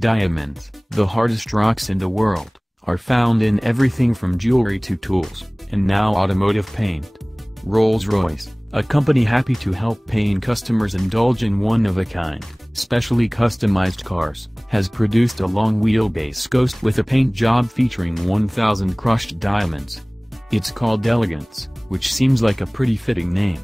Diamonds, the hardest rocks in the world, are found in everything from jewelry to tools, and now automotive paint. Rolls-Royce, a company happy to help paying customers indulge in one-of-a-kind, specially customized cars, has produced a long wheelbase ghost with a paint job featuring 1000 crushed diamonds. It's called Elegance, which seems like a pretty fitting name.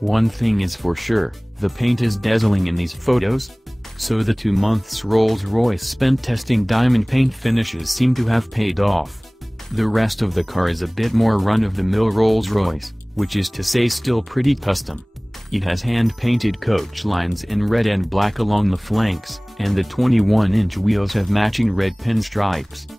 One thing is for sure, the paint is dazzling in these photos. So the two months Rolls-Royce spent testing diamond paint finishes seem to have paid off. The rest of the car is a bit more run-of-the-mill Rolls-Royce, which is to say still pretty custom. It has hand-painted coach lines in red and black along the flanks, and the 21-inch wheels have matching red pinstripes.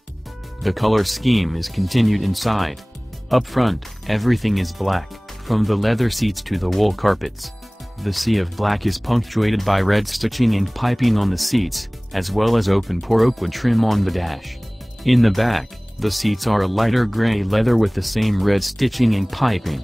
The color scheme is continued inside. Up front, everything is black, from the leather seats to the wool carpets. The sea of black is punctuated by red stitching and piping on the seats, as well as open-pore oakwood trim on the dash. In the back, the seats are a lighter gray leather with the same red stitching and piping.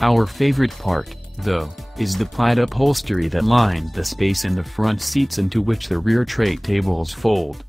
Our favorite part, though, is the plaid upholstery that lines the space in the front seats into which the rear tray tables fold.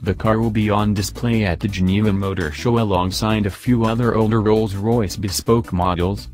The car will be on display at the Geneva Motor Show alongside a few other older Rolls-Royce bespoke models,